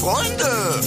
Freunde.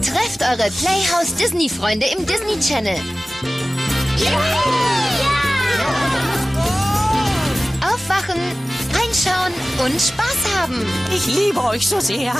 Trefft eure Playhouse Disney Freunde im Disney Channel. Aufwachen, reinschauen und Spaß haben. Ich liebe euch so sehr.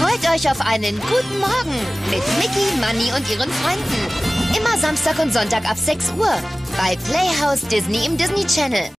Freut euch auf einen guten Morgen mit Mickey, Manny und ihren Freunden. Immer Samstag und Sonntag ab 6 Uhr bei Playhouse Disney im Disney Channel.